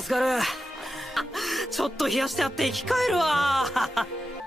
助かる。ちょっと冷やしてあって生き返るわ。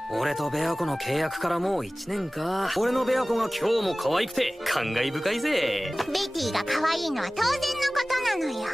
俺とベアコの契約からもう1年か。俺のベアコが今日も可愛くて感慨深いぜ。ベティが可愛いのは当然のことなのよ。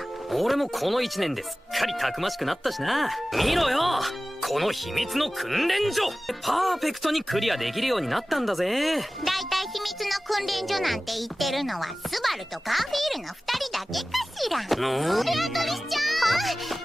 俺もこの1年ですっかりたくましくなったしな。見ろよ。この秘密の訓練所。パーフェクトにクリアできるようになったんだぜ。だいたい秘密の訓練所なんて言ってるのはスバルとガーフィールの2人だけかしら。のベアトリスちゃん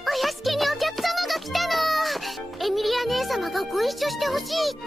がご一緒してほしいって。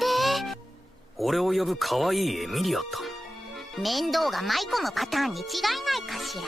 俺を呼ぶ可愛いエミリアタ面倒が舞い込むパターンに違いないかしら。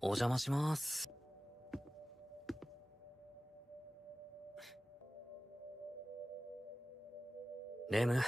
お邪魔します。レム